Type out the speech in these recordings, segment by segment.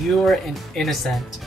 pure and innocent.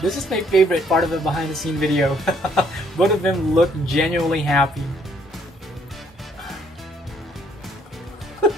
This is my favorite part of the behind the scene video. Both of them look genuinely happy.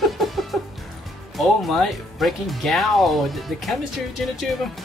oh my freaking god! The chemistry between the two of them.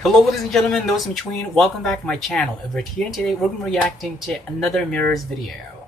Hello ladies and gentlemen, those in between, welcome back to my channel. Over here and today we're going to be reacting to another Mirrors video.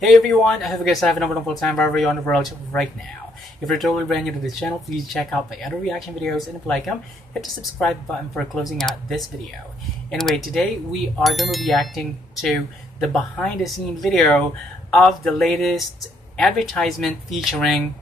Hey everyone, I hope you guys having a wonderful time wherever you're on the world right now. If you're totally brand new to this channel, please check out my other reaction videos and if you like them, hit the subscribe button for closing out this video. Anyway, today we are going to be reacting to the behind the scene video of the latest advertisement featuring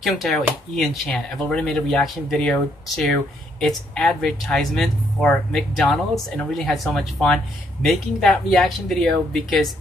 Keung To and Ian Chan. I've already made a reaction video to its advertisement for McDonald's and I really had so much fun making that reaction video because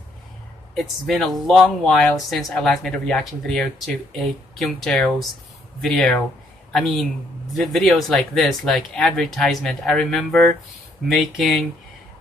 it's been a long while since I last made a reaction video to a Keung To's video. I mean, videos like this, like advertisement. I remember making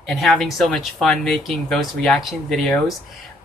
and having so much fun making those reaction videos,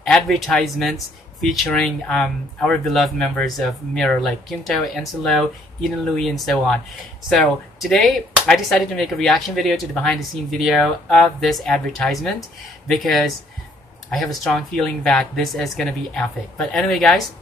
advertisements featuring um, our beloved members of Mirror like Keung To, Ensolo, Edan Lui, and so on. So today, I decided to make a reaction video to the behind the scene video of this advertisement because I have a strong feeling that this is going to be epic. But anyway, guys,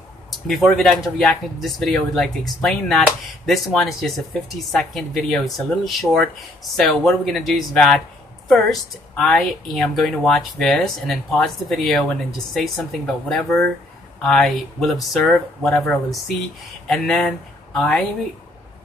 before we dive into reacting to this video, we'd like to explain that this one is just a 50 second video. It's a little short. So what we're going to do is that first, I am going to watch this and then pause the video and then just say something about whatever I will observe, whatever I will see. And then I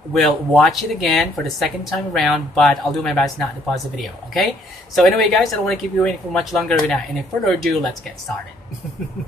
will watch it again for the second time around, but I'll do my best not to pause the video, okay? So anyway, guys, I don't want to keep you waiting for much longer. Without any further ado, let's get started.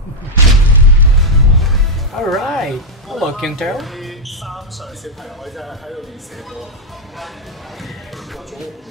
Alright, hello Keung To.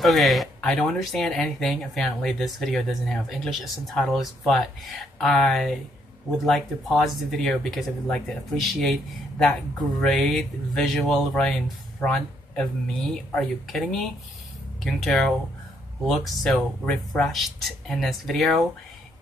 Okay, I don't understand anything. Apparently, this video doesn't have English subtitles, but I would like to pause the video because I would like to appreciate that great visual in front of me. Are you kidding me? Keung To looks so refreshed in this video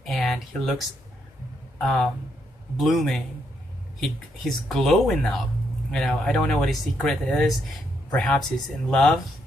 and he looks um, blooming. He, he's glowing up. You know, I don't know what his secret is. Perhaps he's in love.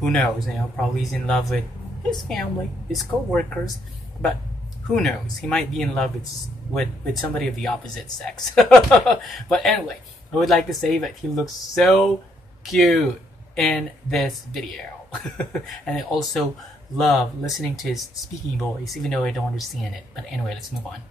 Who knows? You know, probably he's in love with his family, his co-workers. But who knows? He might be in love with with with somebody of the opposite sex. but anyway, I would like to say that he looks so cute in this video, and I also love listening to his speaking voice, even though I don't understand it. But anyway, let's move on.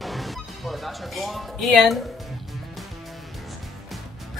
Ian.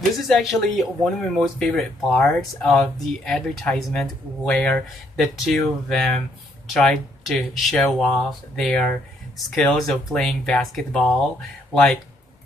this is actually one of my most favorite parts of the advertisement where the two of them tried to show off their skills of playing basketball. Like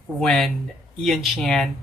when Ian Chan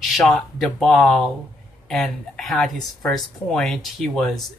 shot the ball and had his first point, he was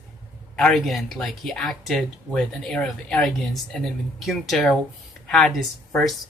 arrogant, like he acted with an air of arrogance. And then when Keung To had his first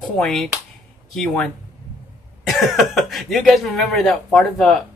point, he went. You guys remember that part of the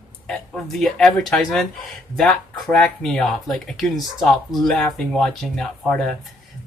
of the advertisement? That cracked me up. Like i couldn't stop laughing watching that part of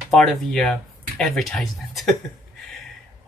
part of the uh, advertisement.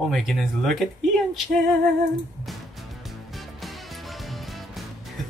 Oh my goodness look at ian chan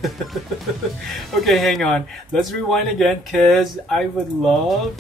okay hang on. Let's rewind again because i would love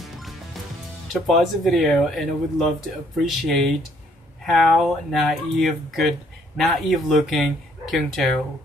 to pause the video and i would love to appreciate how naive good naive looking Keung To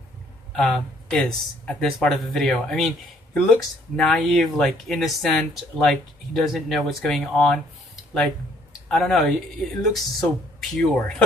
um, is at this part of the video. I mean, he looks naive, like innocent, like he doesn't know what's going on. Like, I don't know, it, looks so pure.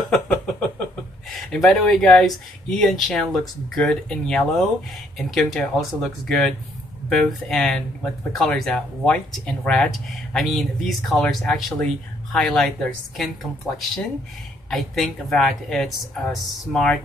and by the way, guys, Ian Chan looks good in yellow, and Keung To also looks good both in what, what color is that? White and red. I mean, these colors actually highlight their skin complexion. I think that it's a smart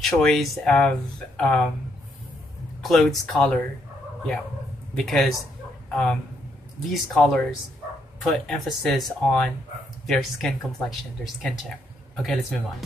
choice of um, clothes color yeah because um, these colors put emphasis on their skin complexion their skin tone okay let's move on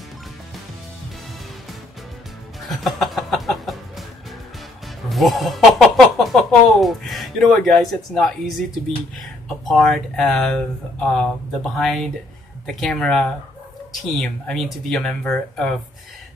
Whoa! You know what, guys? It's not easy to be a part of uh, the behind the camera team. I mean, to be a member of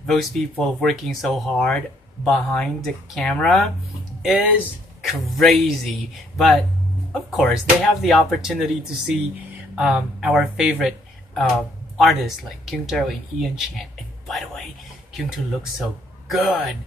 those people working so hard behind the camera is crazy. But of course, they have the opportunity to see um, our favorite uh, artists like Keung To and Ian Chan. And by the way, Keung To looks so good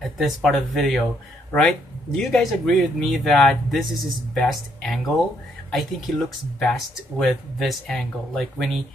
at this part of the video, right? Do you guys agree with me that this is his best angle? I think he looks best with this angle, like when he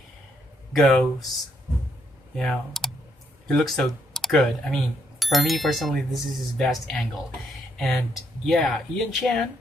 goes, you know, he looks so good. I mean, for me personally, this is his best angle. And yeah, Ian Chan.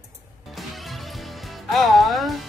Ah.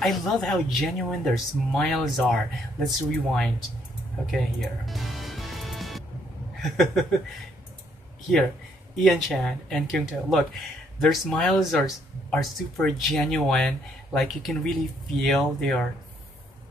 I love how genuine their smiles are. Let's rewind. Okay, here. here, Ian Chan and Keung To. Look, their smiles are are super genuine. Like you can really feel they are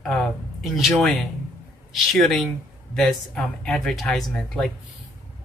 uh, enjoying shooting this um, advertisement. Like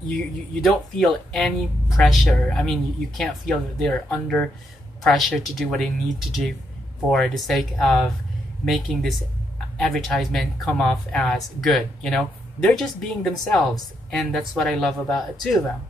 you, you you don't feel any pressure. I mean, you, you can't feel that they're under pressure to do what they need to do for the sake of making this advertisement come off as good. You know, they're just being themselves, and that's what I love about it two of them.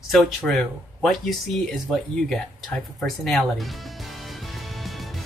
So true. What you see is what you get. Type of personality.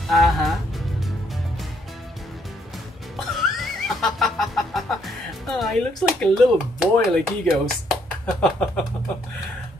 Uh huh. oh, he looks like a little boy, like he goes.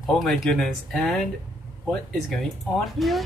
oh my goodness. And what is going on here?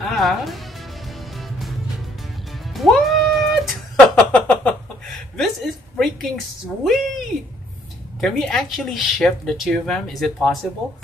Ah. What? this is freaking sweet! Can we actually ship the two of them? Is it possible?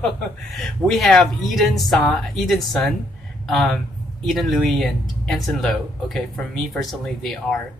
we have Eden Son, Eden Sun, um, Edan Lui, and Anson Lo. Okay, for me personally, they are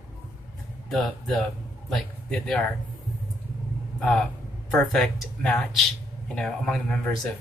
the the like they, they are uh, perfect match. You know, among the members of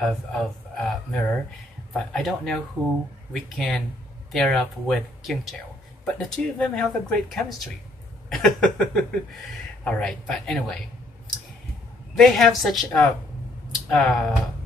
of of uh, Mirror, but I don't know who we can pair up with Keung To. But the two of them have a great chemistry. All right, but anyway, they have such a, a,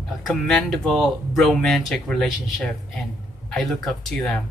a, commendable romantic relationship, and I look up to them.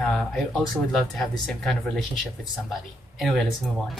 Uh, I also would love to have the same kind of relationship with somebody. Anyway, let's move on.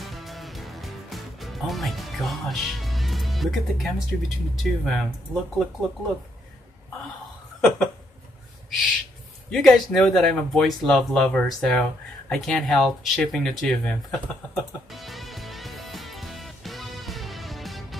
Oh my gosh, look at the chemistry between the two of them. Look, look, look, look. Oh. Shh. You guys know that I'm a boys love lover, so I can't help shipping the two of them.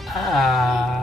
ah.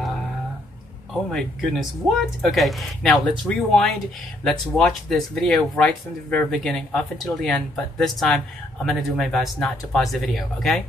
Oh my goodness, what? Okay, now let's rewind. Let's watch this video right from the very beginning up until the end, but this time I'm gonna do my best not to pause the video, okay?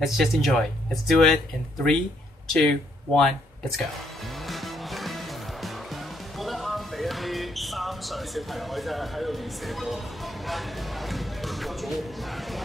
Let's just enjoy. Let's do it in three, two, one, let's go. 岁小朋友可以真系喺度练写歌。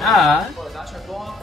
啊过嚟打唱歌啊！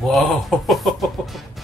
Whoa.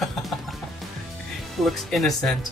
Looks innocent.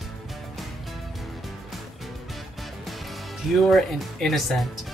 Pure and innocent.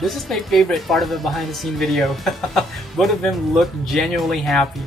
This is my favorite part of the behind the scene video. Both of them look genuinely happy.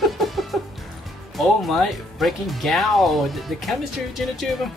oh my freaking god! The chemistry between the two of them.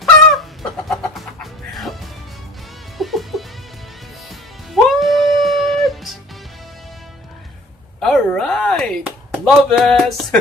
Alright! Love this!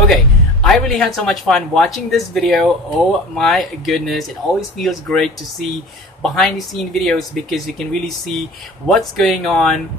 okay, I really had so much fun watching this video. Oh my goodness, it always feels great to see behind the scene videos because you can really see what's going on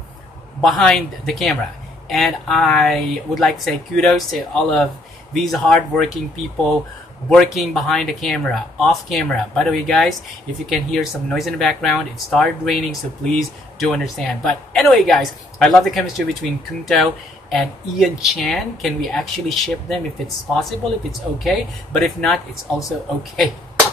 behind the camera. And I would like to say kudos to all of these hardworking people working behind the camera, off camera. By the way, guys, if you can hear some noise in the background, it started raining, so please do understand. But anyway, guys, I love the chemistry between Keung To and Ian Chan. Can we actually ship them if it's possible, if it's okay? But if not, it's also okay.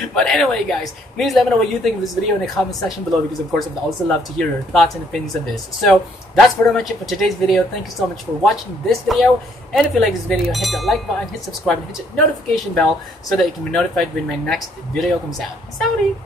but anyway, guys, please let me know what you think of this video in the comment section below because, of course, I'd also love to hear your thoughts and opinions on this. So, that's pretty much it for today's video. Thank you so much for watching this video. And if you like this video, hit that like button, hit subscribe, and hit the notification bell so that you can be notified when my next video comes out. Saudi!